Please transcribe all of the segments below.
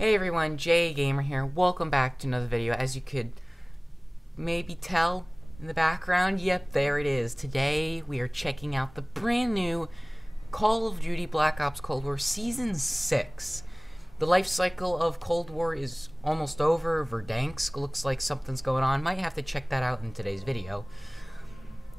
Hey everyone, Jay Gamer here. Welcome back to another video. As you could maybe tell in the background, yep, there it is. Today we are checking out the brand new Call of Duty Black Ops Cold War Season 6. The life cycle of Cold War is almost over. Verdansk looks like something's going on. Might have to check that out in today's video.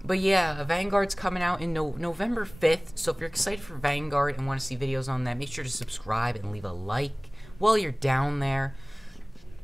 But yeah, Vanguard's coming out in no November 5th, so if you're excited for Vanguard and want to see videos on that, make sure to subscribe and leave a like while you're down there.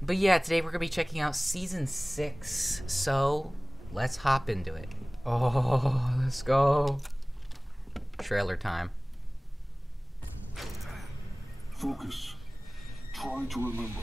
But yeah, today we're going to be checking out Season 6, so let's hop into it. Oh, let's go. Trailer time. Focus. Try to remember.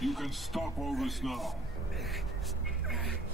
You can stop all this now.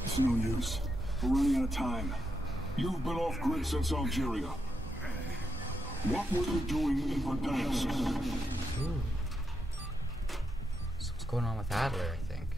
It's no use. We're running out of time. You've been off grid since Algeria. What were you doing in Verdansk? So what's going on with Adler, I think?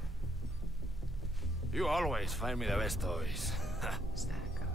You always find me the best toys. Who's that guy?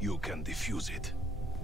You can defuse it.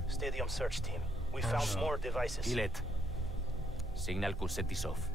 Stadium search team. We oh, found more devices. Kilet. Signal could set this off.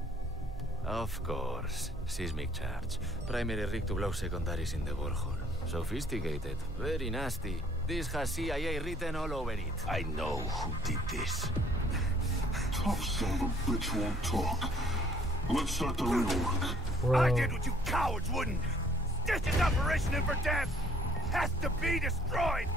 Of course. Seismic charge. Primary rig to blow secondaries in the borehole. Sophisticated. Very nasty. This has CIA written all over it. I know who did this. Tough son of a bitch won't talk. Let's start the real work. Bro. I did what you cowards wouldn't. This is Operation in Verdansk. Has to be destroyed.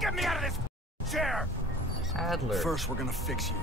Get me out of this chair. Adler. First, we're gonna fix you.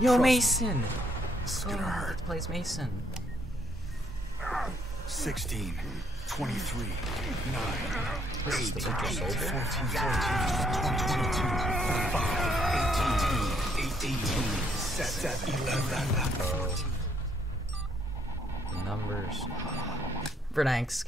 Yo, Trust me. Mason! Oh, this is Oh, gonna hurt. plays Mason. 16, 23, 9, This is the Winter Soldier. 14, 14, 22, 5, 18, 18, 7, 11. The numbers. Verdansk.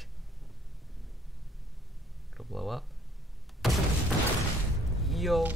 It'll blow up. Yo,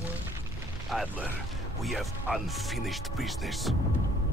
Adler, we have unfinished business.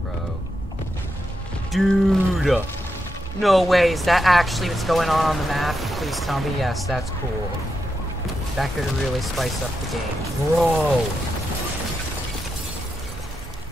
bro. Dude! No way, is that actually what's going on on the map? Please tell me yes, that's cool. That could really spice up the game. Bro!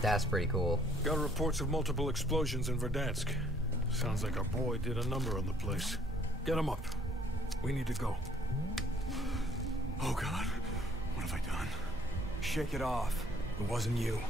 That's pretty cool. Got reports of multiple explosions in Verdansk. Sounds like our boy did a number on the place. Get him up. We need to go. Oh god, what have I done? Shake it off. It wasn't you.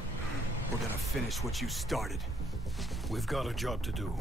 We're gonna finish what you started. We've got a job to do.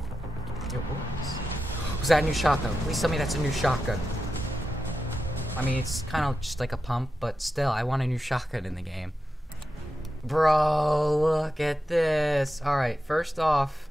What was- Was that a new shotgun? Please tell me that's a new shotgun. I mean, it's kind of just like a pump, but still, I want a new shotgun in the game. Bro, look at this. Alright, first off,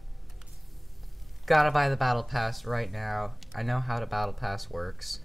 gotta buy the battle pass right now. I know how the battle pass works.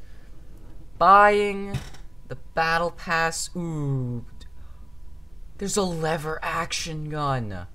Buying the battle pass. Ooh. There's a lever action gun.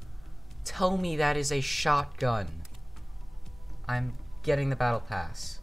Tell me that is a shotgun. I'm getting the battle pass.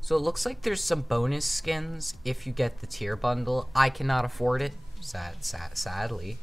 So it looks like there's some bonus skins if you get the tier bundle. I cannot afford it. Sad, sad, sadly.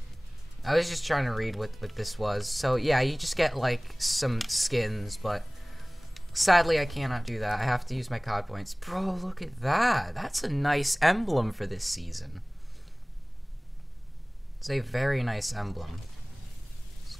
I was just trying to read what, what this was. So yeah, you just get like some skins, but sadly I cannot do that. I have to use my COD points. Bro, look at that. That's a nice emblem for this season. It's a very nice emblem.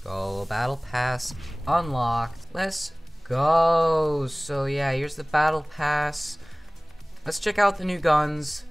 Go. Battle pass unlocked. Let's go. So yeah, here's the battle pass. Let's check out the new guns.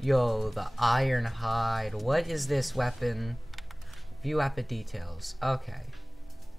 Yo, the Ironhide. What is this weapon? View weapon details. Okay.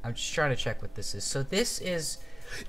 I'm just trying to check what this is. So this is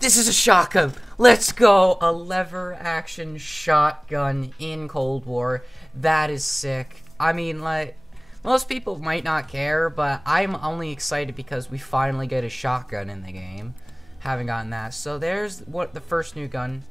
this is a shotgun. Let's go. A lever action shotgun in Cold War. That is sick. I mean, like most people might not care, but I'm only excited because we finally get a shotgun in the game. Haven't gotten that. So there's what the first new gun.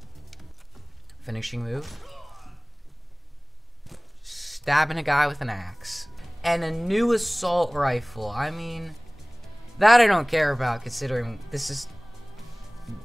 Finishing move. Stabbing a guy with an axe. And a new assault rifle. I mean, that I don't care about considering this is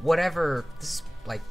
whatever this is like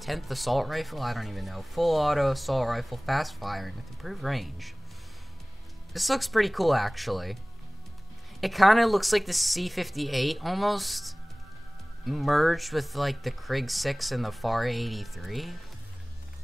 10th assault rifle, I don't even know. Full auto assault rifle, fast firing with improved range. This looks pretty cool actually. It kind of looks like the C58 almost merged with like the Krig 6 and the FAR 83.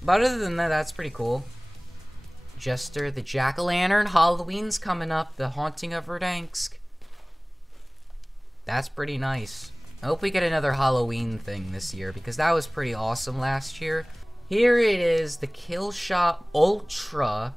But other than that, that's pretty cool. Jester, the Jack-o'-lantern. Halloween's coming up. The Haunting of Verdansk. That's pretty nice. I hope we get another Halloween thing this year because that was pretty awesome last year. Here it is, the Killshot Ultra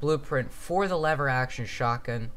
blueprint for the lever action shotgun.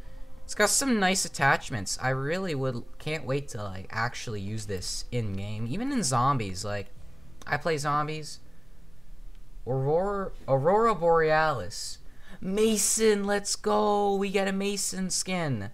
It's got some nice attachments. I really would can't wait to like actually use this in game, even in zombies. Like I play zombies. Aurora Aurora Borealis. Mason, let's go. We get a Mason skin.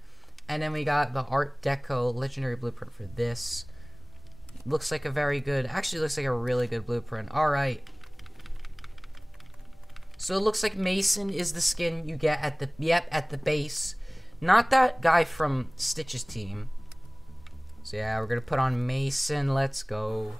And then we got the Art Deco legendary blueprint for this. Looks like a very good, actually looks like a really good blueprint. All right. So it looks like Mason is the skin you get at the, yep, at the base. Not that guy from Stitch's team. So yeah, we're gonna put on Mason, let's go.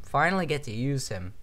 Finally get to use him.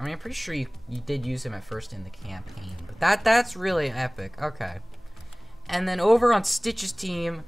I mean, I'm pretty sure you, you did use him at first in the campaign, but that that's really epic. Okay. And then over on Stitch's team,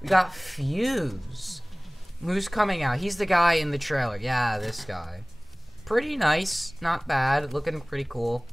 we got Fuse. Who's coming out? He's the guy in the trailer. Yeah, this guy. Pretty nice. Not bad. Looking pretty cool.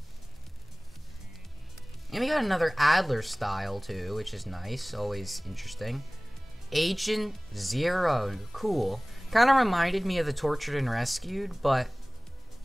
And we got another Adler style, too, which is nice. Always interesting. Agent Zero. Cool. Kind of reminded me of the Tortured and Rescued, but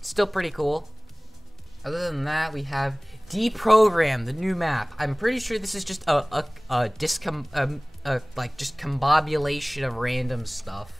still pretty cool. Other than that, we have Deprogram, the new map. I'm pretty sure this is just a, a, a discom, um, like, just combobulation of random stuff.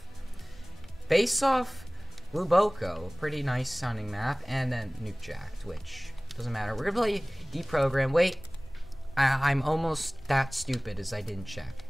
Based off Luboko, pretty nice sounding map, and then Nuke Jacked, which doesn't matter. We're gonna play Deprogram. Wait, I, I'm almost that stupid as I didn't check.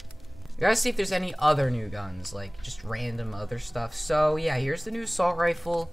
We gotta see if there's any other new guns, like just random other stuff. So yeah, here's the new assault rifle,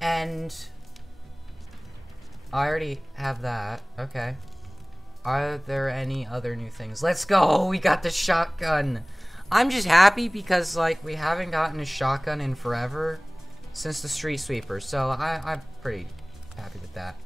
and I already have that. Okay. Are there any other new things? Let's go! We got the shotgun! I'm just happy because, like, we haven't gotten a shotgun in forever since the Street Sweeper, so I, I'm pretty happy with that.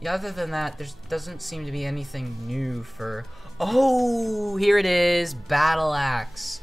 Yeah, other than that, there doesn't seem to be anything new for... Oh! Here it is! Battle Axe!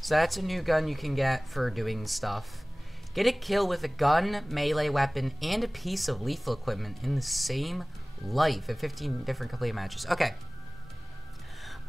So that's a new gun you can get for doing stuff. Get a kill with a gun, melee weapon, and a piece of lethal equipment in the same life at 15 different complete matches. Okay.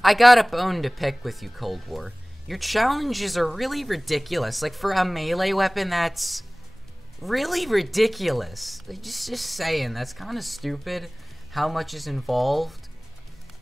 I got a bone to pick with you, Cold War. Your challenges are really ridiculous. Like, for a melee weapon, that's really ridiculous. Like, just, just saying, that's kind of stupid how much is involved.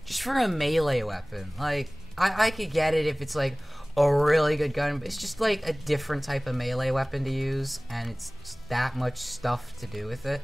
Just for a melee weapon. Like, I, I could get it if it's like, a really good gun, but it's just like a different type of melee weapon to use, and it's that much stuff to do with it.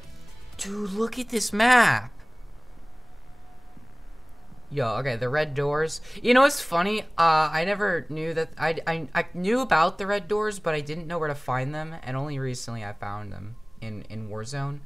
Dude, look at this map! Yo, okay, the red doors. You know what's funny? Uh, I never knew that, I, I, I knew about the red doors, but I didn't know where to find them, and only recently I found them in, in Warzone.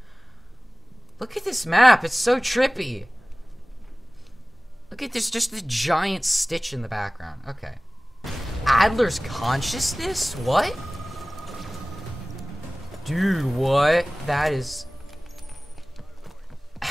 Look at this map, it's so trippy! Look at this, just a giant stitch in the background. Okay. Adler's consciousness? What? Dude, what? That is...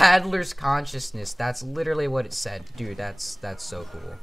Adler's consciousness. That's literally what it said. Dude, that's that's so cool.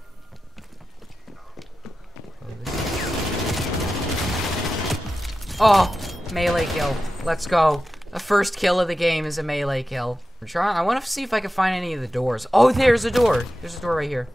Oh, melee kill. Let's go. The first kill of the game is a melee kill. Trying. I want to see if I can find any of the doors. Oh, there's a door. There's a door right here.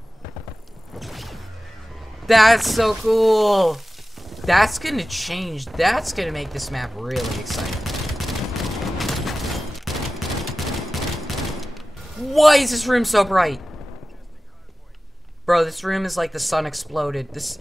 That's so cool. That's gonna change. That's gonna make this map really exciting. Why is this room so bright? Bro, this room is like the sun exploded. This,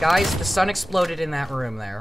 guys, the sun exploded in that room there.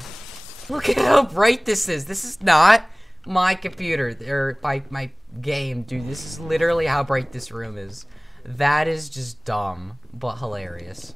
Look at how bright this is. This is not my computer or my, my game, dude. This is literally how bright this room is. That is just dumb, but hilarious.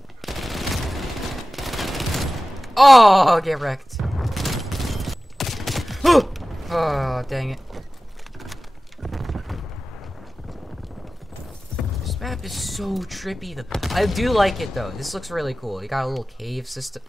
Oh, get wrecked. oh, dang it. Map is so trippy though. I do like it though. This looks really cool. You got a little cave system.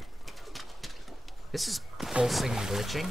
This is pulsing and glitching.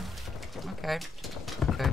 Okay. Okay.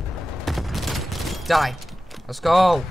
Die. Let's go.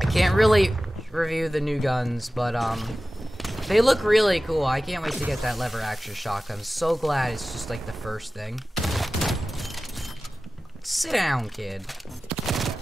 I can't really review the new guns, but um they look really cool. I can't wait to get that lever action shotgun. I'm so glad it's just like the first thing. Sit down, kid.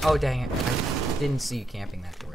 Oh, dang it. I didn't see you camping that door.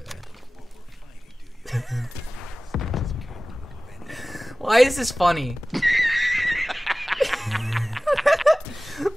Why is this funny?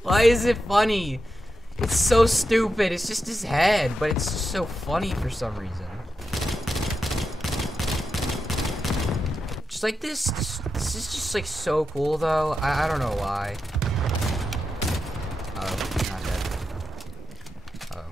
Why is it funny? It's so stupid. It's just his head, but it's just so funny for some reason. Just like this, this, is just like so cool though. I, I don't know why. Oh, you're not dead. Uh oh.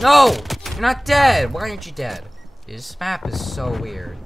No! You're not dead! Why aren't you dead? This map is so weird.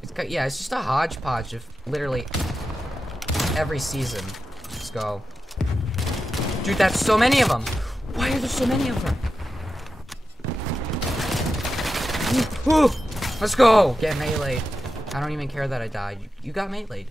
It's got, yeah, it's just a hodgepodge of literally every season. Let's go. Dude, that's so many of them. Why are there so many of them? Let's go! Get meleeed. I don't even care that I died. You, got meleeed.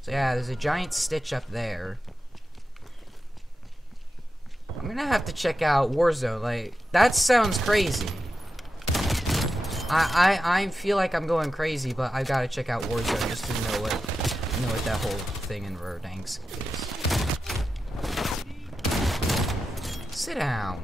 So yeah, there's a giant stitch up there. I'm gonna have to check out Warzone. Like, that sounds crazy. I, I, I feel like I'm going crazy, but I gotta check out Warzone just to know what, know what that whole thing in Verdansk is. Sit down.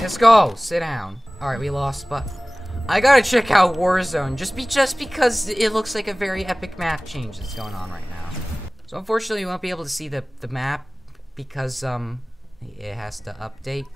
Let's go. Sit down. All right, we lost, but I gotta check out Warzone just be just because it looks like a very epic map change that's going on right now. So unfortunately, you won't be able to see the the map because um it has to update.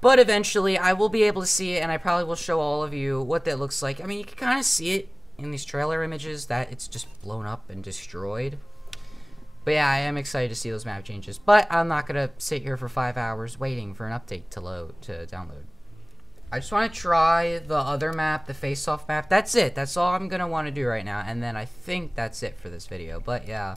But eventually, I will be able to see it, and I probably will show all of you what that looks like. I mean, you can kind of see it in these trailer images that it's just blown up and destroyed. But yeah, I am excited to see those map changes. But I'm not going to sit here for five hours waiting for an update to load, to download. I just want to try the other map, the face-off map. That's it. That's all I'm going to want to do right now. And then I think that's it for this video. But yeah.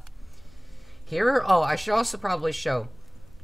Here oh, I should also probably show...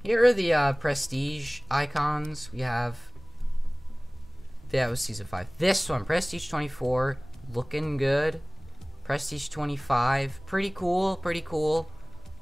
Here are the uh, prestige icons. We have... That was Season 5. This one, Prestige 24. Looking good. Prestige 25. Pretty cool. Pretty cool.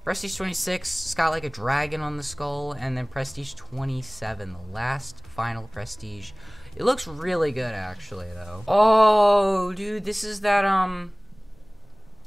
Prestige 26. It's got like a dragon on the skull. And then Prestige 27. The last final Prestige. It looks really good, actually, though. Oh, dude. This is that, um...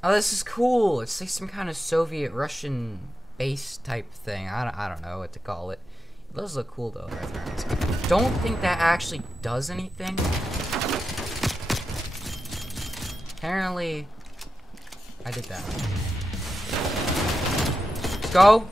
Oh, this is cool. It's like some kind of Soviet Russian base type thing. I don't, I don't know what to call it. It does look cool though. Don't think that actually does anything. Apparently, I did that. Let's go.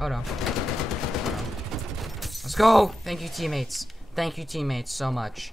Oh no. Let's go. Thank you, teammates. Thank you, teammates, so much.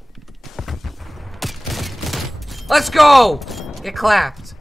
Let's go! Get clapped.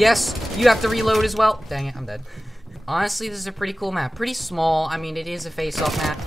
Yes, you have to reload as well. Dang it, I'm dead. Honestly, this is a pretty cool map. Pretty small. I mean, it is a face-off map.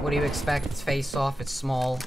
What do you expect? It's face-off. It's small.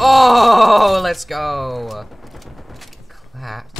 Oh, let's go. Clap.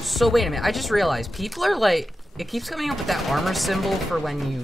So wait a minute. I just realized people are like, it keeps coming up with that armor symbol for when you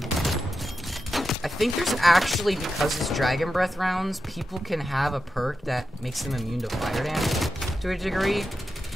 I think there's actually, because it's Dragon Breath rounds, people can have a perk that makes them immune to fire damage to a degree.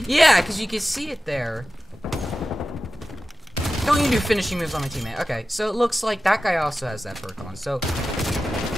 Yeah, because you can see it there. Don't you do finishing moves on my teammate. Okay, so it looks like that guy also has that perk on. So,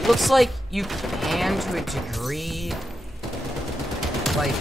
looks like you can to a degree. Like,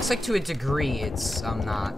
looks like to a degree it's um, not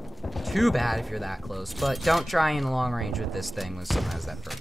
too bad if you're that close. But don't try in long range with this thing when someone has that perk.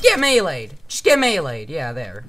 Get meleeed. Just get meleeed. Yeah, there.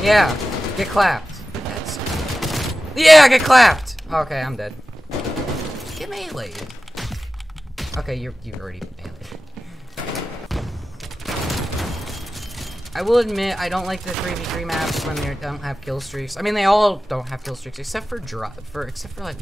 Yeah. Get clapped. That's... Yeah, get clapped. Okay, I'm dead. Get meleeed. Okay, you're you've already meleeed. I will admit I don't like the 3v3 maps when they don't have kill streaks. I mean, they all don't have kill streaks except for for except for like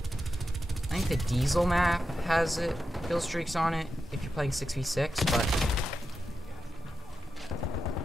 I think the Diesel map has it kill streaks on it if you're playing 6v6, but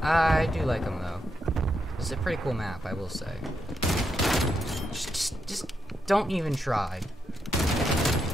I do like them though. It's a pretty cool map, I will say. Just, just, just don't even try.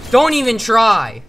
Don't even try!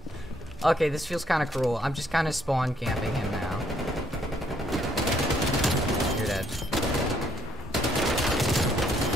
Okay, this feels kind of cruel. I'm just kind of spawn camping him now. You're dead.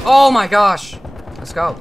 Oh my gosh! Let's go.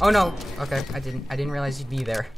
Oh no. Okay, I didn't I didn't realize you'd be there.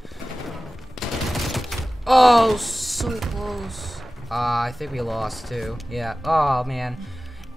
Oh, so close. Uh, I think we lost too. Yeah. Oh, man.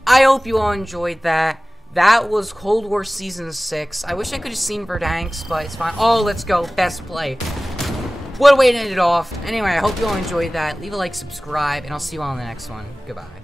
I hope you all enjoyed that. That was Cold War Season 6. I wish I could have seen Verdansk, but it's fine. Oh, let's go. Best play. What a way to end it off. Anyway, I hope you all enjoyed that. Leave a like, subscribe, and I'll see you all in the next one. Goodbye.